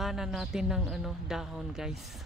kuha na natin ng ano, dahon guys.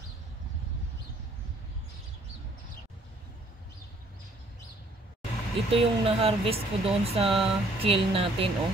Ito yung na-harvest ko doon sa kill natin, oh.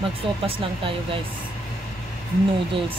Magsopas lang tayo, guys. Noodles.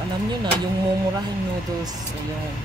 Alam nyo na, yung mumurahing noodles. Ayun.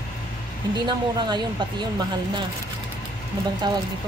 Hindi na mura ngayon, pati yun, mahal na. Ano bang tawag dito?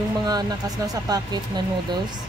Yung mga nakas na sa packet na noodles.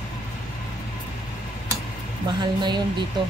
Mahal na yun dito.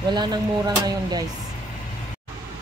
Wala nang mura ngayon, guys.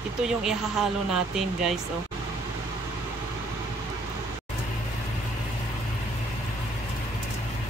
Ito yung ihahalo natin, guys, oh.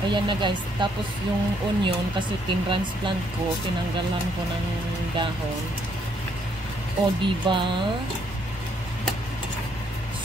Ayan na guys. Tapos yung onion, kasi tin-transplant ko, tinanggalan ko ng dahon. O diba,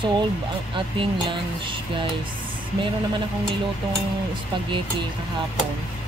solve ang ating lunch guys. Meron naman akong nilutong spaghetti kahapon.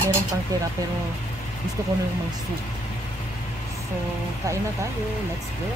Meron pang tira pero gusto ko na yung mga soup. So, kain na tayo. Let's go!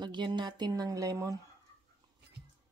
Lagyan natin ng lemon.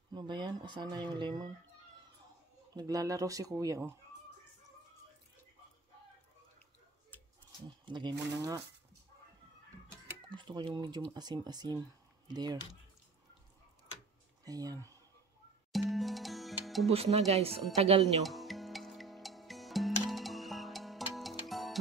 Ano ba yan? Asana yung lemon? Naglalaro si kuya, oh. Hmm, Lagay mo na nga. Gusto ko yung medyo asim-asim. There. Ayan. Ubus na guys. Ang tagal nyo.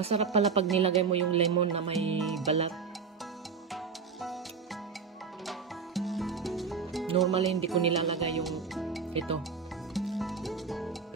Masarap pala pag nilagay mo yung lemon na may balat. Normally, hindi ko nilalagay yung ito.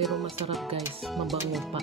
Pero masarap guys. Mabango pa.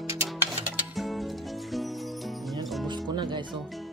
Ayan, ubos ko na guys. Oh.